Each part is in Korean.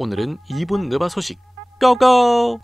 오늘은 2분 느바 소식 고고!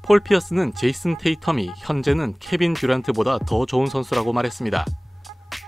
폴 피어스는 제이슨 테이텀이 현재는 케빈 듀란트보다 더 좋은 선수라고 말했습니다.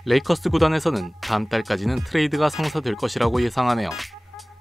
레이커스 구단에서는 다음 달까지는 트레이드가 성사될 것이라고 예상하네요.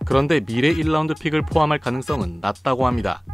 그런데 미래 1라운드 pick을 포함할 가능성은 낮다고 합니다.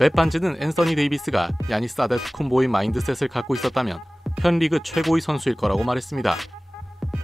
맷 반즈는 앤서니 데이비스가 야니스 아데트쿤보의 mindset을 갖고 있었다면 현 리그 최고의 선수일 거라고 말했습니다.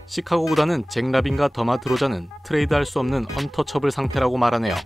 시카고 구단은 잭 라빈과 더마 드로자는 트레이드할 수 없는 untouchable 상태라고 말하네요.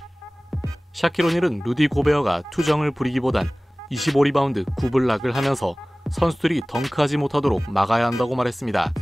샤킬 오닐은 루디 고베어가 투정을 부리기보단 25리바운드 9block을 하면서 선수들이 덩크하지 못하도록 막아야 한다고 말했습니다.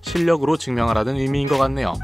실력으로 증명하라는 의미인 것 같네요.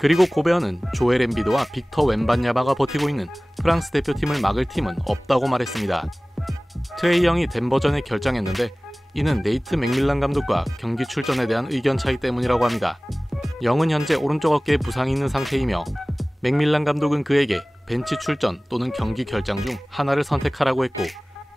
그리고 고베어는 조엘 엠비드와 빅터 웸반야마가 버티고 있는 프랑스 대표팀을 막을 팀은 없다고 말했습니다. 트레이 영이 덴버전에 결장했는데 이는 네이트 맥밀란 감독과 경기 출전에 대한 의견 차이 때문이라고 합니다. 영은 현재 오른쪽 어깨에 부상이 있는 상태이며 맥밀란 감독은 그에게 벤치 출전 또는 경기 결장 중 하나를 선택하라고 했고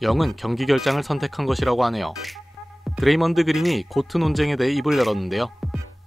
영은 경기 결장을 선택한 것이라고 하네요. 드레이먼드 그린이 GOAT 논쟁에 대해 입을 열었는데요.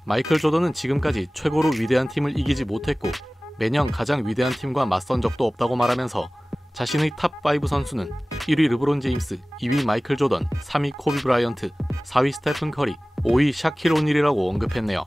마이클 조던은 지금까지 최고로 위대한 팀을 이기지 못했고 매년 가장 위대한 팀과 맞선 적도 없다고 말하면서 자신의 top5 선수는 1위 르브론 제임스, 2위 마이클 조던, 3위 코비 브라이언트, 4위 스테픈 커리, 5위 샤킬 오닐이라고 언급했네요.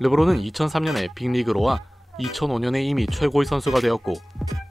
르브론은 2003년에 빅리그로 와 2005년에 이미 최고의 선수가 되었고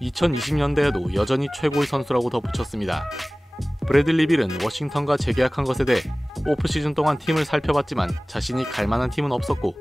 2020년대에도 여전히 최고의 선수라고 덧붙였습니다. 브래들리 빌은 워싱턴과 재계약한 것에 대해 오프시즌 동안 팀을 살펴봤지만 자신이 갈 만한 팀은 없었고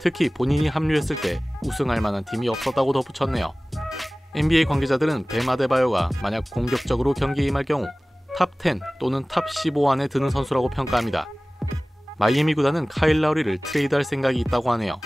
특히 본인이 합류했을 때 우승할 만한 팀이 없었다고 덧붙였네요. NBA 관계자들은 뱀 아데바요가 만약 공격적으로 경기에 임할 경우 top10 또는 top15 안에 드는 선수라고 평가합니다. 마이애미 구단은 카일 라우리를 트레이드할 생각이 있다고 하네요.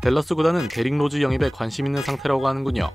댈러스 구단은 데릭 로즈 영입에 관심 있는 상태라고 하는군요.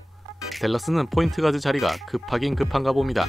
댈러스는 포인트 가드 자리가 급하긴 급한가 봅니다.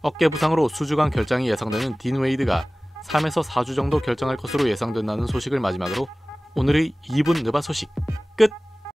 어깨 부상으로 수주간 결장이 예상되는 딘 웨이드가 3에서 4주 정도 결장할 것으로 예상된다는 소식을 마지막으로 오늘의 2분 느바 소식 끝!